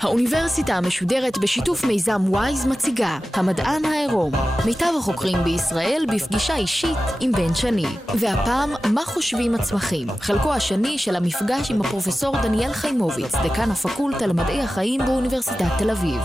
האוניברסיטה המשודרת בשיתוף מיזם וויז מציגה המדען העירום מיטב החוקרים בישראל בפגישה אישית עם בן שני. והפעם מה חושבים הצמחים? חלקו השני של המפגש עם הפרופסור דניאל חיימוביץ דקן הפקולטה למדעי החיים באוניברסיטת תל אביב.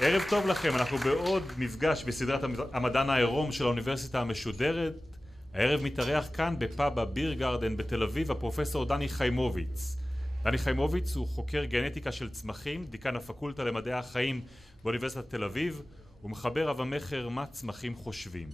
ערב טוב לכם, אנחנו בעוד מפגש בסדרת המדען העירום של האוניברסיטה המשודרת הערב מתארח כאן בפאב הביר גרדן בתל אביב הפרופסור דני חיימוביץ דני חיימוביץ הוא חוקר גנטיקה של צמחים, דיקן הפקולטה למדעי החיים באוניברסיטת תל אביב ומחבר רב המכר מה צמחים חושבים.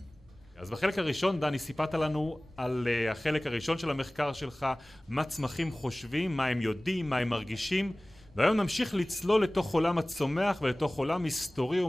אז בחלק הראשון דני סיפרת לנו על uh, החלק הראשון של המחקר שלך מה צמחים חושבים, מה הם יודעים, מה הם מרגישים והיום נמשיך לצלול לתוך עולם הצומח ולתוך עולם היסטורי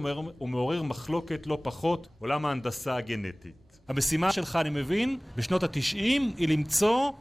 ומעורר מחלוקת לא פחות, עולם ההנדסה הגנטית. המשימה שלך אני מבין בשנות התשעים היא למצוא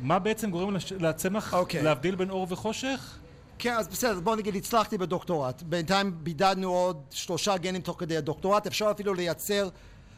מה בעצם גורם לצמח okay. אוקיי. להבדיל בין אור וחושך? כן, אז בסדר, בוא נגיד, הצלחתי בדוקטורט. בינתיים בידדנו עוד שלושה גנים תוך כדי הדוקטורט. אפשר אפילו לייצר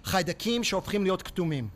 חיידקים שהופכים להיות כתומים.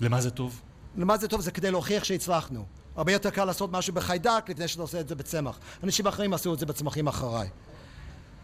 למה זה טוב? למה זה טוב? זה כדי להוכיח שהצלחנו. הרבה יותר קל לעשות משהו בחיידק לפני שאתה עושה את זה בצמח. אנשים אחרים עשו את זה בצמחים אחריי.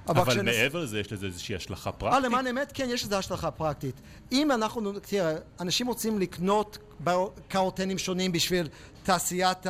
אבל, אבל כשנס... מעבר לזה יש לזה איזושהי השלכה פרקטית? אה, למען אמת, כן, יש לזה השלכה פרקטית. אם אנחנו, תראה, אנשים רוצים לקנות קרוטנים שונים בשביל תעשיית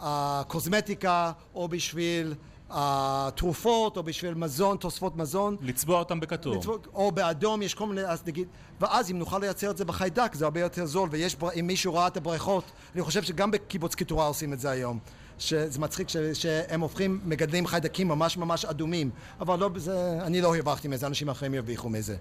הקוסמטיקה, או בשביל התרופות, או בשביל מזון, תוספות מזון. לצבוע אותם בכתום. לצבוע, או באדום, יש כל מיני, אז נגיד, ואז אם נוכל לייצר את זה בחיידק, זה הרבה יותר זול, ויש, אם מישהו ראה את הבריכות, אני חושב שגם בקיבוץ קיטורה עושים את זה היום. שזה מצחיק ש, שהם הופכים, מגדלים חיידקים ממש ממש אדומים, אבל לא בזה, אני לא הרווחתי מזה, אנשים אחרים ירוויחו מזה.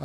Um,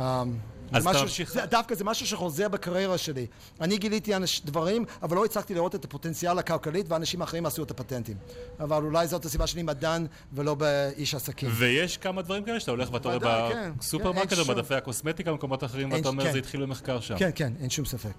אז משהו, תמשיך. זה, דווקא זה משהו שחוזר בקריירה שלי. אני גיליתי אנש, דברים, אבל לא הצלחתי לראות את הפוטנציאל הכלכלית, ואנשים אחרים עשו את הפטנטים. אבל אולי זאת הסיבה שאני מדען ולא באיש עסקים. ויש כמה דברים כאלה שאתה הולך ואתה רואה כן, בסופרמרקט כן, או בדפי הקוסמטיקה במקומות אחרים, ואתה אומר כן. זה התחיל במחקר שם. כן, כן, אין שום ספק.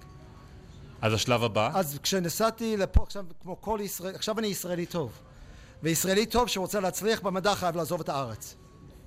אז השלב הבא? אז כשנסעתי לפה, עכשיו, כמו כל ישראל, עכשיו אני ישראלי טוב. וישראלי טוב שרוצה להצליח במדע חייב לעזוב את הארץ.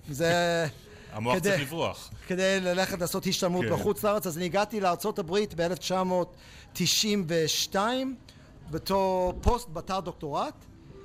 זה... המוח כדי, צריך לברוח. כדי ללכת לעשות השתלמות כן. בחוץ לארץ, אז אני הגעתי לארה"ב ב-1992 בתור פוסט בתר דוקטורט.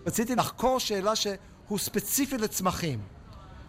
רציתי לחקור שאלה שהוא ספציפי לצמחים.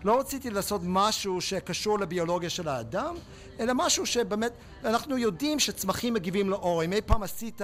לא רציתי לעשות משהו שקשור לביולוגיה של האדם, אלא משהו שבאמת, אנחנו יודעים שצמחים מגיבים לאור. אם אי פעם עשית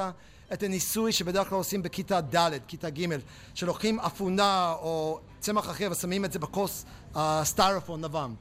את הניסוי שבדרך כלל עושים בכיתה ד', כיתה ג', שלוקחים אפונה או צמח אחר ושמים את זה בכוס הסטיירפון לבן.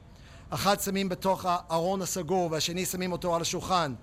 אחד שמים בתוך הארון הסגור והשני שמים אותו על השולחן.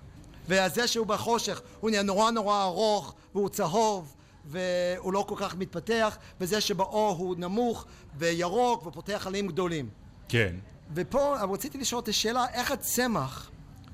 וזה שהוא בחושך הוא נהיה נורא נורא ארוך והוא צהוב והוא לא כל כך מתפתח, וזה שבאור הוא נמוך וירוק ופותח עלים גדולים. כן. ופה רציתי לשאול את השאלה, איך הצמח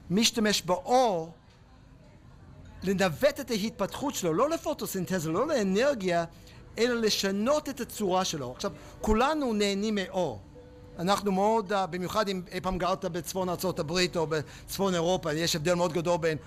משתמש באור לנווט את ההתפתחות שלו, לא לפוטוסינתזה, לא לאנרגיה, אלא לשנות את הצורה שלו. עכשיו, כולנו נהנים מאור. אנחנו מאוד, במיוחד אם אי פעם גרת בצפון ארה"ב או בצפון אירופה, יש הבדל מאוד גדול בין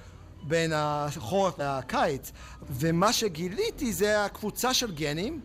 בין החורף והקיץ, ומה שגיליתי זה הקבוצה של גנים,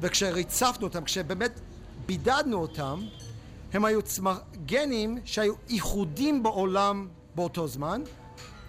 וכשריצפנו אותם, כשבאמת בידדנו אותם, הם היו צמח... גנים שהיו ייחודים בעולם באותו זמן,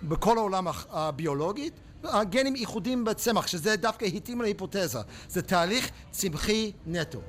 בכל העולם הביולוגית, הגנים ייחודים בצמח, שזה דווקא התאים להיפותזה, זה תהליך צמחי נטו.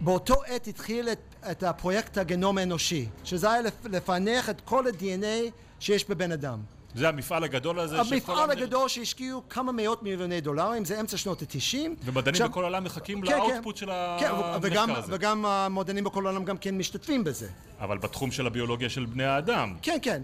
באותו עת התחיל את, את הפרויקט הגנום האנושי, שזה היה לפענח את כל ה-DNA שיש בבן אדם. זה המפעל הגדול הזה המפעל הגדול שהשקיעו כמה מאות מיליוני דולרים, זה אמצע שנות התשעים. ומדענים עכשיו, בכל העולם מחכים כן, לאוטפוט כן, של כן, המחקר וגם, הזה. וגם המדענים בכל העולם גם כן משתתפים בזה. אבל בתחום של הביולוגיה של בני האדם. כן, כן.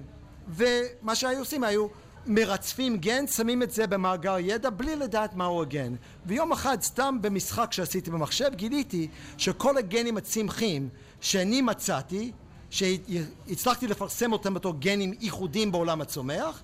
ומה שהיו עושים, היו מרצפים גן, שמים את זה במאגר ידע בלי לדעת מהו הגן. ויום אחד, סתם במשחק שעשיתי במחשב, גיליתי שכל הגנים הצמחיים שאני מצאתי, שהצלחתי לפרסם אותם בתור גנים ייחודים בעולם הצומח,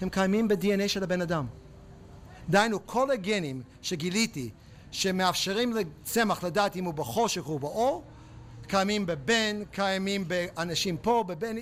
הם קיימים ב-DNA של הבן אדם. דהיינו, כל הגנים שגיליתי שמאפשרים לצמח לדעת אם הוא בחושך או באור, קיימים בבן, קיימים באנשים פה, בבן,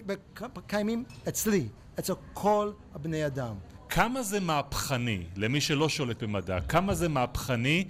קיימים אצלי, אצל כל הבני אדם. כמה זה מהפכני, למי שלא שולט במדע, כמה זה מהפכני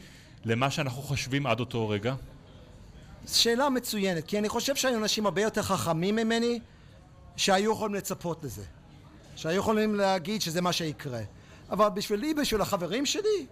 למה שאנחנו חושבים עד אותו רגע? שאלה מצוינת, כי אני חושב שהיו אנשים הרבה יותר חכמים ממני שהיו יכולים לצפות לזה. שהיו יכולים להגיד שזה מה שיקרה. אבל בשבילי, בשביל החברים שלי,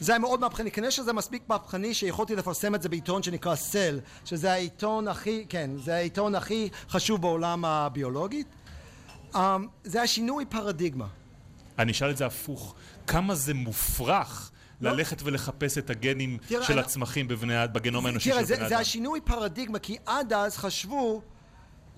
זה היה מאוד מהפכני. כנראה שזה מספיק מהפכני שיכולתי לפרסם את זה בעיתון שנקרא סל, שזה העיתון הכי, כן, זה העיתון הכי חשוב בעולם הביולוגית. Um, זה היה שינוי פרדיגמה. אני אשאל את זה הפוך. כמה זה מופרך לא. ללכת ולחפש את הגנים תראה, של אני... הצמחים בבני, בגנום האנושי של בני אדם? תראה, זה השינוי פרדיגמה, כי עד אז חשבו,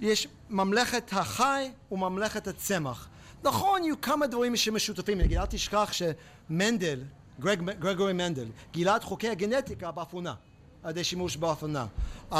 יש ממלכת החי וממלכת הצמח. נכון, יהיו כמה דברים שמשותפים. נגיד, אל תשכח שמנדל, גרג, גרגורי מנדל, גילה את חוקי הגנטיקה באפונה, על ידי שימוש באפונה. Um,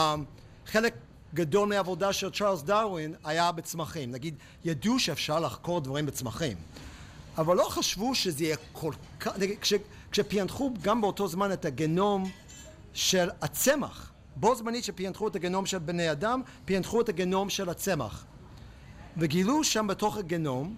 חלק גדול מהעבודה של צ'ארלס דרווין היה בצמחים. נגיד, ידעו שאפשר לחקור דברים בצמחים, אבל לא חשבו שזה יהיה כל כך... נגיד, כש, כשפענחו גם באותו זמן את הגנום של הצמח, בו זמנית שפענחו את הגנום של בני אדם, פענחו את הגנום של הצמח. וגילו שם בתוך הגנום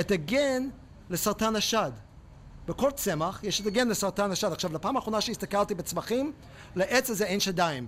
את הגן לסרטן השד. בכל צמח יש את הגן לסרטן השד. עכשיו, לפעם האחרונה שהסתכלתי בצמחים, לעץ הזה אין שדיים.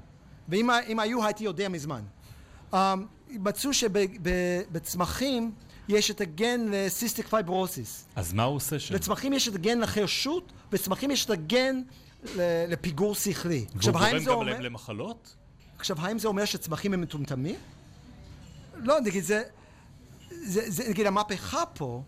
ואם היו הייתי יודע מזמן. Um, מצאו שבצמחים יש את הגן ל cystic fibrosis. אז מה הוא עושה שם? בצמחים יש את הגן לחרשות, בצמחים יש את הגן לפיגור שכלי. והוא גורם גם אומר... למחלות? עכשיו, האם זה אומר שצמחים הם מטומטמים? לא, נגיד, זה, זה, זה, נגיד, המהפכה פה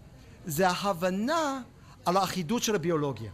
זה ההבנה על האחידות של הביולוגיה.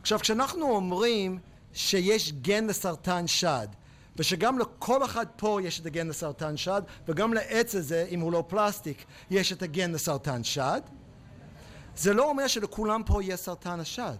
עכשיו, כשאנחנו אומרים שיש גן לסרטן שד, ושגם לכל אחד פה יש את הגן לסרטן שד, וגם לעץ הזה, אם הוא לא פלסטיק, יש את הגן לסרטן שד, זה לא אומר שלכולם פה יהיה סרטן השד.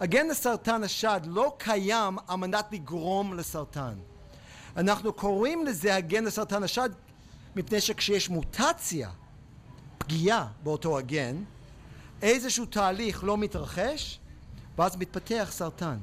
הגן לסרטן השד לא קיים על מנת לגרום לסרטן. אנחנו קוראים לזה הגן לסרטן השד מפני שכשיש מוטציה, פגיעה באותו הגן, איזשהו תהליך לא מתרחש, ואז מתפתח סרטן.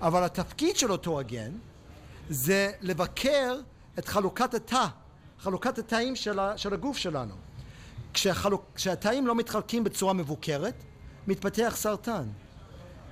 אבל התפקיד של אותו הגן זה לבקר את חלוקת התא, חלוקת התאים של, ה, של הגוף שלנו. כשהחלוק, כשהתאים לא מתחלקים בצורה מבוקרת, מתפתח סרטן.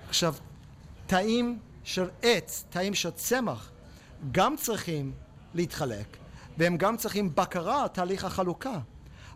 עכשיו, תאים של עץ, תאים של צמח, גם צריכים להתחלק, והם גם צריכים בקרה על תהליך החלוקה.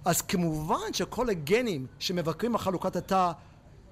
אז כמובן שכל הגנים שמבקרים על חלוקת התא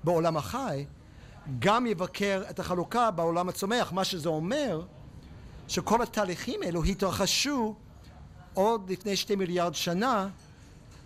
בעולם החי, גם יבקר את החלוקה בעולם הצומח, מה שזה אומר שכל התהליכים האלו התרחשו עוד לפני שתי מיליארד שנה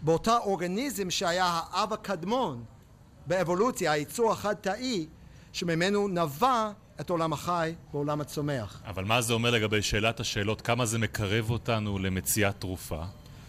באותה אורגניזם שהיה האב הקדמון באבולוציה, היצור החד-תאי שממנו נבע את עולם החי ועולם הצומח. אבל מה זה אומר לגבי שאלת השאלות? כמה זה מקרב אותנו למציאת תרופה?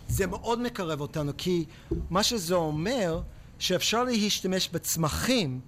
זה מאוד מקרב אותנו, כי מה שזה אומר, שאפשר להשתמש בצמחים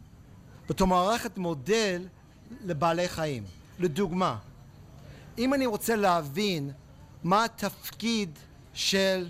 בתור מערכת מודל לבעלי חיים. לדוגמה, אם אני רוצה להבין מה התפקיד של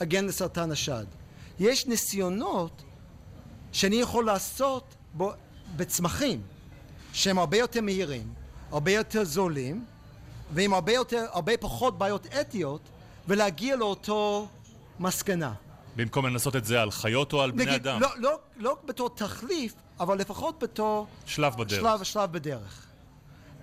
הגן לסרטן השד, יש ניסיונות שאני יכול לעשות בו, בצמחים שהם הרבה יותר מהירים, הרבה יותר זולים ועם הרבה, יותר, הרבה פחות בעיות אתיות ולהגיע לאותו מסקנה. במקום לנסות את זה על חיות או על נגיד, בני אדם? לא, לא, לא בתור תחליף, אבל לפחות בתור... שלב בדרך. שלב, שלב בדרך.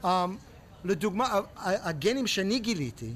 Um, לדוגמה, הגנים שאני גיליתי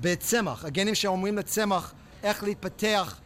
בצמח, הגנים שאומרים לצמח איך להתפתח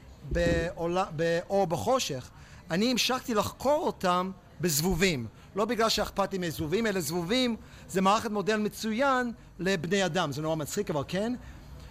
באור בחושך, אני המשכתי לחקור אותם בזבובים. לא בגלל שאכפת לי מזבובים, אלא זבובים זה מערכת מודל מצוין לבני אדם. זה נורא מצחיק, אבל כן.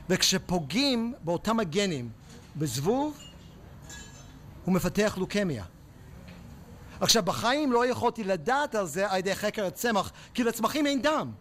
וכשפוגעים באותם הגנים בזבוב, הוא מפתח לוקמיה. עכשיו, בחיים לא יכולתי לדעת על זה על ידי חקר הצמח, כי לצמחים אין דם.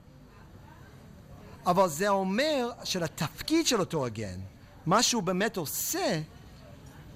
אבל זה אומר שלתפקיד של אותו הגן, מה שהוא באמת עושה,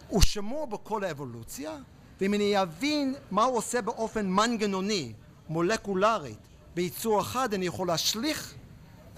הוא שמור בכל האבולוציה, ואם אני אבין מה הוא עושה באופן מנגנוני, מולקולרית, ביצור אחד, אני יכול להשליך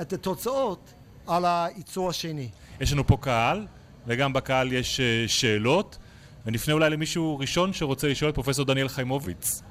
את התוצאות על היצור השני. יש לנו פה קהל, וגם בקהל יש אה, שאלות. ונפנה אולי למישהו ראשון שרוצה לשאול את פרופסור דניאל חיימוביץ.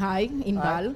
היי, ענבל.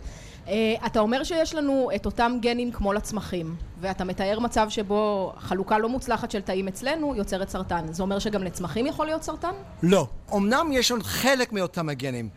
Uh, אתה אומר שיש לנו את אותם גנים כמו לצמחים, ואתה מתאר מצב שבו חלוקה לא מוצלחת של תאים אצלנו יוצרת סרטן. זה אומר שגם לצמחים יכול להיות סרטן? לא. אמנם יש לנו חלק מאותם הגנים.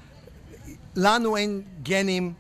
לנו אין גנים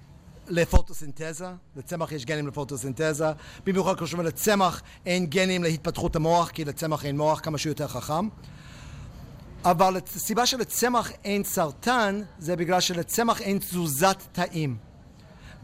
לפוטוסינתזה, לצמח יש גנים לפוטוסינתזה, במיוחד כשאומרים לצמח אין גנים להתפתחות המוח, כי לצמח אין מוח כמה שהוא יותר חכם. אבל הסיבה שלצמח אין סרטן זה בגלל שלצמח אין תזוזת תאים.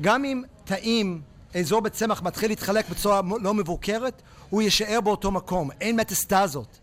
גם אם תאים, אזור בצמח מתחיל להתחלק בצורה לא מבוקרת, הוא יישאר באותו מקום, אין מטסטזות,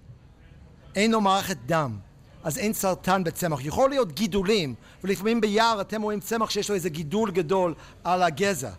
אין לו מערכת דם. אז אין סרטן בצמח. יכול להיות גידולים, ולפעמים ביער אתם רואים צמח שיש לו איזה גידול גדול על הגזע,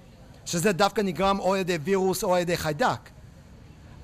שזה דווקא נגרם או על ידי וירוס או על ידי חיידק.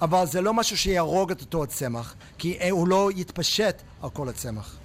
אבל זה לא משהו שיהרוג את אותו הצמח, כי הוא לא יתפשט על כל הצמח.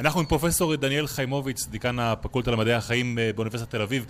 אנחנו עם פרופסור דניאל חיימוביץ, דיקן הפקולטה למדעי החיים אה, באוניברסיטת תל אביב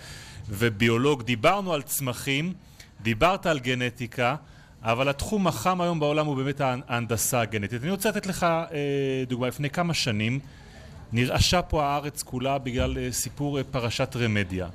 וביולוג. דיברנו על צמחים, דיברת על גנטיקה, אבל התחום החם היום בעולם הוא באמת ההנדסה הגנטית. אני רוצה לתת לך אה, דוגמה. לפני כמה שנים נרעשה פה הארץ כולה בגלל אה, סיפור פרשת רמדיה.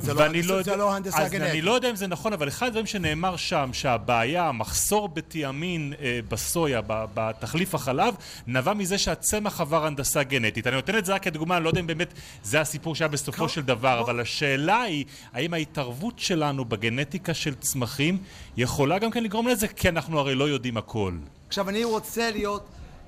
זה לא, לא, זה לא הנדסה גנטית. אז אני לא יודע אם זה נכון, אבל אחד הדברים שנאמר שם, שהבעיה, המחסור בתיאמין אה, בסויה, בתחליף החלב, נבע מזה שהצמח עבר הנדסה גנטית. אני נותן את זה רק כדוגמה, אני לא יודע אם באמת זה הסיפור שהיה בסופו של דבר, אבל השאלה היא, האם ההתערבות שלנו בגנטיקה של צמחים יכולה גם כן לגרום לזה? כי אנחנו הרי לא יודעים הכל. עכשיו, אני רוצה להיות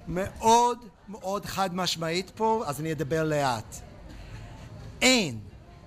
מאוד מאוד חד משמעית פה, אז אני אדבר לאט. אין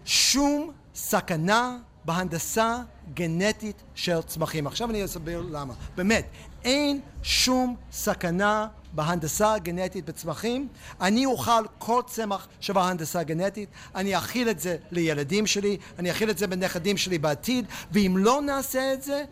שום סכנה בהנדסה גנטית של צמחים. עכשיו אני אסביר למה. באמת, אין שום סכנה בהנדסה גנטית בצמחים. אני אוכל כל צמח שווה הנדסה גנטית, אני אכיל את זה לילדים שלי, אני אכיל את זה בנכדים שלי בעתיד, ואם לא נעשה את זה,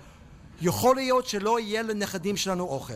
יכול להיות שלא יהיה לנכדים שלנו אוכל,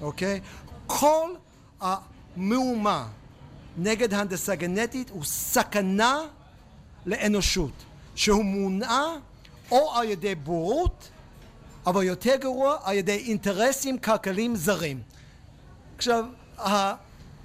אוקיי? כל המהומה נגד הנדסה גנטית הוא סכנה לאנושות, שהוא מונע או על ידי בורות, אבל יותר גרוע, על ידי אינטרסים כלכליים זרים. עכשיו,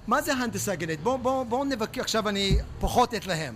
מה זה הנדסה גנטית? בואו בוא, בוא נבקר, עכשיו אני פחות אתלהם.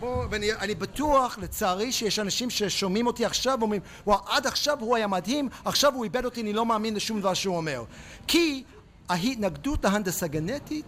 בוא, ואני אני בטוח, לצערי, שיש אנשים ששומעים אותי עכשיו ואומרים, וואו, עד עכשיו הוא היה מדהים, עכשיו הוא איבד אותי, אני לא מאמין לשום דבר שהוא אומר. כי ההתנגדות להנדסה גנטית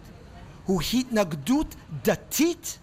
הוא התנגדות דתית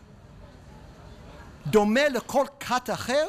דומה לכל כת אחר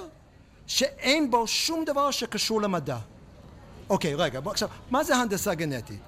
שאין בו שום דבר שקשור למדע. אוקיי, רגע, בוא, עכשיו, מה זה הנדסה גנטית?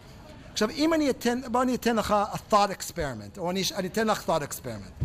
עכשיו, אם אני אתן, בוא אני אתן לך a thought experiment, או אני, אני אתן לך thought experiment.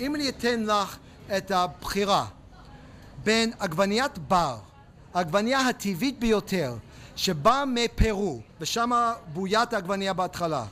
אם אני אתן לך את הבחירה בין עגבניית בר, העגבנייה הטבעית ביותר, שבאה מפרו, ושם בוית העגבנייה בהתחלה,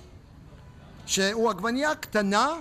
שהוא עגבנייה קטנה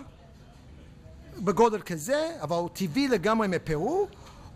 בגודל כזה, אבל הוא טבעי לגמרי מפרו,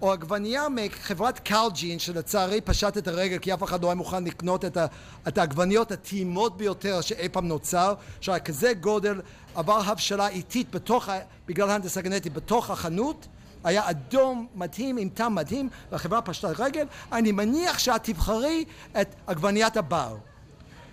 או עגבנייה מחברת קלג'ין שלצערי פשט את הרגל כי אף אחד לא היה מוכן לקנות את, ה, את העגבניות הטעימות ביותר שאי פעם נוצר שהיה כזה גודל עבר הבשלה איטית בתוך, בגלל הנדסה גנטית בתוך החנות. היה אדום מדהים עם טעם מדהים והחברה פשטה את הרגל. אני מניח שאת תבחרי את עגבניית הבר.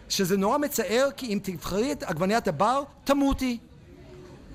שזה נורא מצער כי אם תבחרי את עגבניית הבר תמותי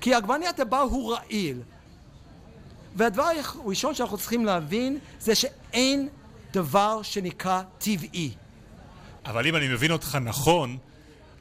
כי עגבניית הבר הוא רעיל. והדבר הראשון שאנחנו צריכים להבין זה שאין דבר שנקרא טבעי. אבל אם אני מבין אותך נכון,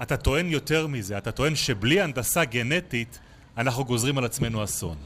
אתה טוען יותר מזה, אתה טוען שבלי הנדסה גנטית אנחנו גוזרים על עצמנו אסון.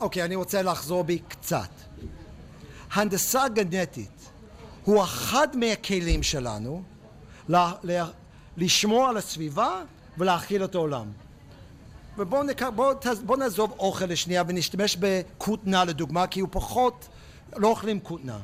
אוקיי, okay, אני רוצה לחזור בי קצת. הנדסה גנטית הוא אחד מהכלים שלנו לשמור על הסביבה ולהכיל את העולם. ובואו נק... בוא, בוא נעזוב אוכל לשנייה ונשתמש בכותנה לדוגמה, כי הוא פחות, לא אוכלים כותנה.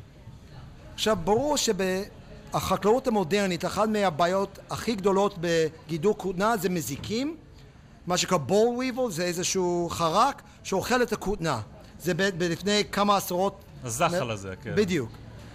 עכשיו, ברור שבחקלאות המודרנית, אחת מהבעיות הכי גדולות בגידול כותנה זה מזיקים. מה שנקרא בול וויבל, זה איזשהו חרק שאוכל את הכותנה. זה ב- ב- לפני כמה עשרות... הזחל הזה, כן. בדיוק.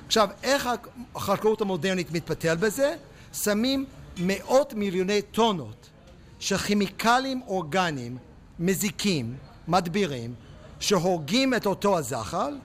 עכשיו, איך החקלאות המודרנית מתפתל בזה? שמים מאות מיליוני טונות של כימיקלים אורגניים מזיקים, מדבירים, שהורגים את אותו הזחל,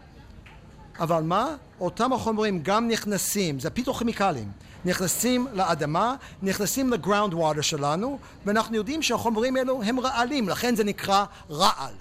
אבל מה? אותם החומרים גם נכנסים, זה פיתוכימיקלים, נכנסים לאדמה, נכנסים לגראונד ווטר שלנו, ואנחנו יודעים שהחומרים האלו הם רעלים, לכן זה נקרא רעל,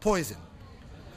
פויזן.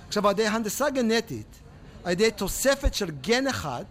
עכשיו, על ידי הנדסה גנטית, על ידי תוספת של גן אחד,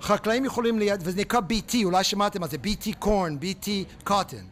חקלאים יכולים, להיות, וזה נקרא BT, אולי שמעתם מה זה, BT corn, BT cotton,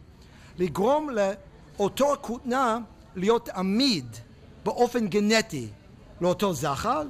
לגרום לאותו כותנה להיות עמיד באופן גנטי לאותו זחל,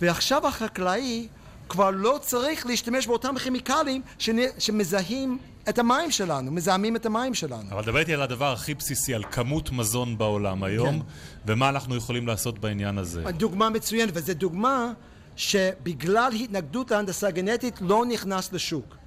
ועכשיו החקלאי כבר לא צריך להשתמש באותם כימיקלים שמזהים את המים שלנו, מזהמים את המים שלנו. אבל דבר איתי על הדבר הכי בסיסי, על כמות מזון בעולם היום, כן. ומה אנחנו יכולים לעשות בעניין הזה. דוגמה מצוינת, וזו דוגמה שבגלל התנגדות להנדסה גנטית לא נכנס לשוק.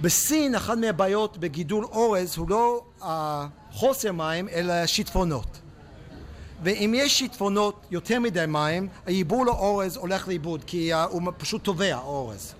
בסין אחת מהבעיות בגידול אורז הוא לא חוסר מים אלא שיטפונות. ואם יש שיטפונות יותר מדי מים, היבול לאורז הולך לאיבוד כי הוא פשוט טובע אורז.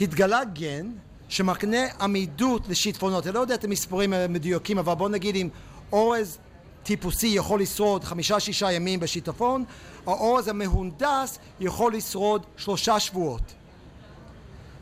התגלה גן שמקנה עמידות לשיטפונות. אני לא יודע את המספרים המדויקים, אבל בוא נגיד אם אורז טיפוסי יכול לשרוד חמישה-שישה ימים בשיטפון, האורז המהונדס יכול לשרוד שלושה שבועות.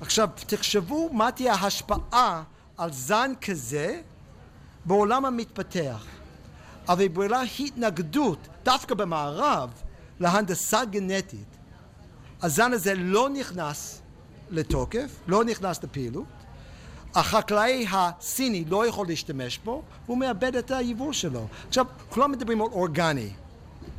עכשיו, תחשבו מה תהיה ההשפעה על זן כזה בעולם המתפתח. אבל בגלל התנגדות, דווקא במערב, להנדסה גנטית, הזן הזה לא נכנס לתוקף, לא נכנס לפעילות, החקלאי הסיני לא יכול להשתמש בו, והוא מאבד את היבול שלו. עכשיו, כולם מדברים על אורגני,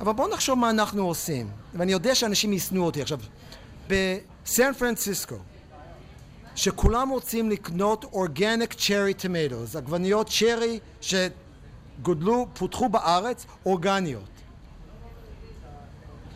אבל בואו נחשוב מה אנחנו עושים, ואני יודע שאנשים ישנאו אותי. עכשיו, בסן פרנסיסקו, שכולם רוצים לקנות אורגניק צ'רי טומטוס, עגבניות צ'רי שגודלו, פותחו בארץ, אורגניות.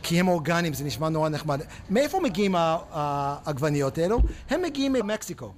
כי הם אורגניים, זה נשמע נורא נחמד. מאיפה מגיעים העגבניות האלו? הם מגיעים ממקסיקו.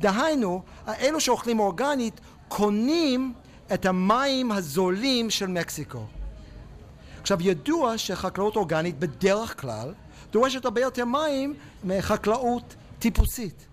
דהיינו, אלו שאוכלים אורגנית קונים את המים הזולים של מקסיקו. עכשיו, ידוע שחקלאות אורגנית בדרך כלל דורשת הרבה יותר מים מחקלאות טיפוסית.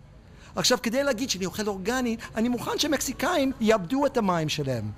עכשיו, כדי להגיד שאני אוכל אורגנית, אני מוכן שמקסיקאים יאבדו את המים שלהם.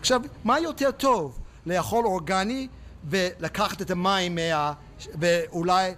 עכשיו, מה יותר טוב? לאכול אורגני ולקחת את המים מה... ואולי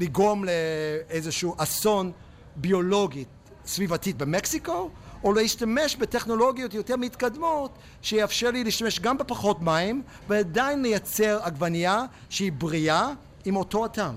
לגרום לאיזשהו אסון ביולוגית סביבתית במקסיקו, או להשתמש בטכנולוגיות יותר מתקדמות שיאפשר לי להשתמש גם בפחות מים ועדיין לייצר עגבנייה שהיא בריאה עם אותו הטעם.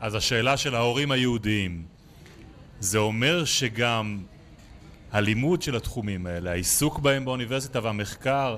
אז השאלה של ההורים היהודיים, זה אומר שגם הלימוד של התחומים האלה, העיסוק בהם באוניברסיטה והמחקר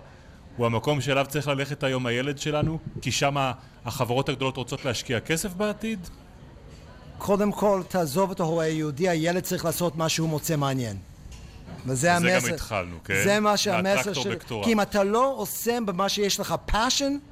הוא המקום שאליו צריך ללכת היום הילד שלנו? כי שם החברות הגדולות רוצות להשקיע כסף בעתיד? קודם כל, תעזוב את ההורה היהודי, הילד צריך לעשות מה שהוא מוצא מעניין. וזה המסר. זה גם התחלנו, כן? זה מה שהמסר של... כי אם אתה לא עושה במה שיש לך passion,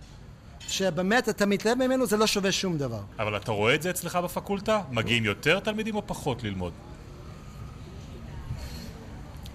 שבאמת אתה מתלהב ממנו, זה לא שווה שום דבר. אבל אתה רואה את זה אצלך בפקולטה? מגיעים יותר תלמידים או פחות ללמוד?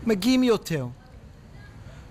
מגיעים יותר.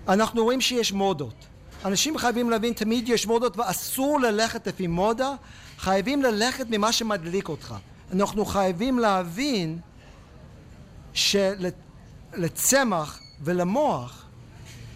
אנחנו רואים שיש מודות. אנשים חייבים להבין, תמיד יש מודות ואסור ללכת לפי מודה, חייבים ללכת ממה שמדליק אותך. אנחנו חייבים להבין שלצמח ולמוח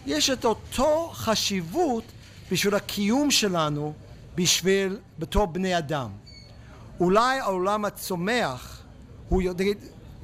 יש את אותו חשיבות בשביל הקיום שלנו בשביל בתור בני אדם. אולי העולם הצומח הוא, נגיד,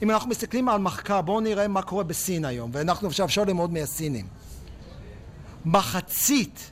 אם אנחנו מסתכלים על מחקר, בואו נראה מה קורה בסין היום, ואנחנו עכשיו אפשר ללמוד מהסינים. מחצית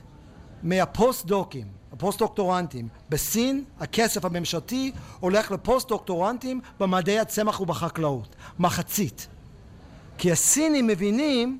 מהפוסט-דוקים, הפוסט-דוקטורנטים, בסין הכסף הממשלתי הולך לפוסט-דוקטורנטים במדעי הצמח ובחקלאות. מחצית. כי הסינים מבינים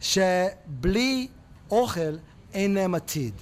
שבלי אוכל אין להם עתיד.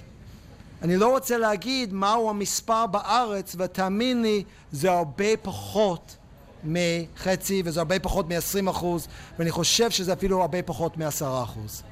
אני לא רוצה להגיד מהו המספר בארץ, ותאמין לי, זה הרבה פחות מחצי, וזה הרבה פחות מ-20 אחוז, ואני חושב שזה אפילו הרבה פחות מ-10 אחוז.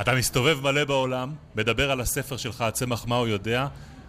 אתה מסתובב מלא בעולם, מדבר על הספר שלך, הצמח מה הוא יודע.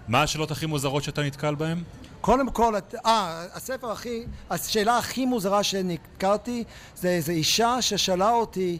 מה השאלות הכי מוזרות שאתה נתקל בהן? קודם כל, אה, הספר הכי, השאלה הכי מוזרה שנתקלתי זה איזו אישה ששאלה אותי,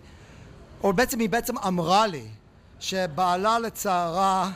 או בעצם היא בעצם אמרה לי, שבעלה לצערה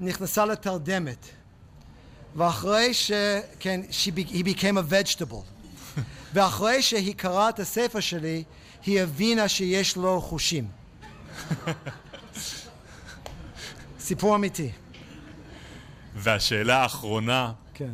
נכנסה לתרדמת. ואחרי ש... כן, she be, he became a vegetable. ואחרי שהיא קראה את הספר שלי, היא הבינה שיש לו חושים. סיפור אמיתי. והשאלה האחרונה, כן.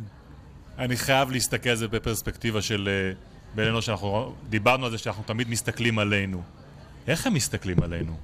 אני חייב להסתכל על זה בפרספקטיבה של אה, בינינו, שאנחנו דיברנו על זה שאנחנו תמיד מסתכלים עלינו. איך הם מסתכלים עלינו?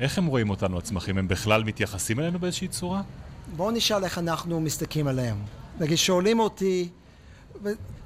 איך הם רואים אותנו הצמחים? הם בכלל מתייחסים אלינו באיזושהי צורה? בואו נשאל איך אנחנו מסתכלים עליהם. נגיד, שואלים אותי,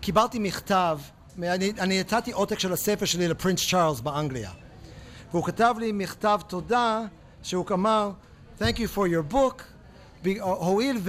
קיבלתי מכתב, אני, נתתי עותק של הספר שלי לפרינס צ'ארלס באנגליה, והוא כתב לי מכתב תודה, שהוא אמר, Thank you for your book, הואיל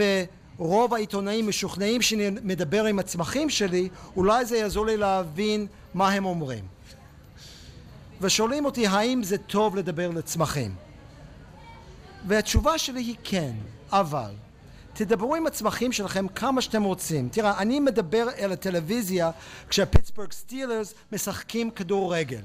ורוב העיתונאים משוכנעים שאני מדבר עם הצמחים שלי, אולי זה יעזור לי להבין מה הם אומרים. ושואלים אותי האם זה טוב לדבר לצמחים. והתשובה שלי היא כן, אבל תדברו עם הצמחים שלכם כמה שאתם רוצים. תראה, אני מדבר אל הטלוויזיה כשהפיטסבורג סטילרס משחקים כדורגל,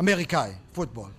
אמריקאי, פוטבול.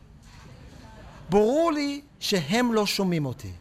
ברור לי שהם לא שומעים אותי.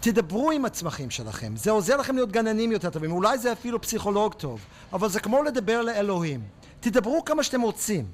תדברו עם הצמחים שלכם, זה עוזר לכם להיות גננים יותר טובים, אולי זה אפילו פסיכולוג טוב, אבל זה כמו לדבר לאלוהים. תדברו כמה שאתם רוצים,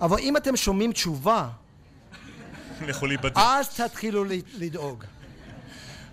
אבל אם אתם שומעים תשובה, לכו להיבדק. אז תתחילו לדאוג.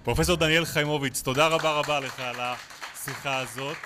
פרופסור דניאל חיימוביץ, תודה רבה רבה לך על השיחה הזאת.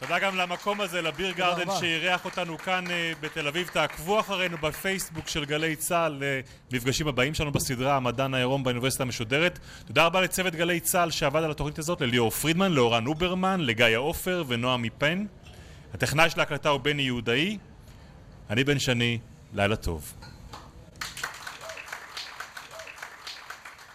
תודה גם למקום הזה, לביר גרדן שאירח אותנו כאן uh, בתל אביב. תעקבו אחרינו בפייסבוק של גלי צה"ל למפגשים הבאים שלנו בסדרה המדען העירום באוניברסיטה המשודרת. תודה רבה לצוות גלי צה"ל שעבד על התוכנית הזאת, לליאור פרידמן, לאורן אוברמן, לגיא עופר ונועם מפן. הטכנאי של ההקלטה הוא בני יהודאי. אני בן שני, לילה טוב.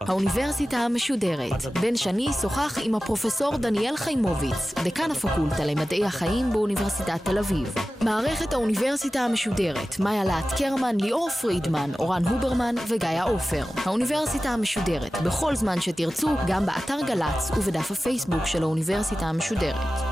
האוניברסיטה המשודרת. בן שני שוחח עם הפרופסור דניאל חיימוביץ, דקן הפקולטה למדעי החיים באוניברסיטת תל אביב. מערכת האוניברסיטה המשודרת, מאיה להט קרמן, ליאור פרידמן, אורן הוברמן וגיא עופר. האוניברסיטה המשודרת, בכל זמן שתרצו, גם באתר גל"צ ובדף הפייסבוק של האוניברסיטה המשודרת.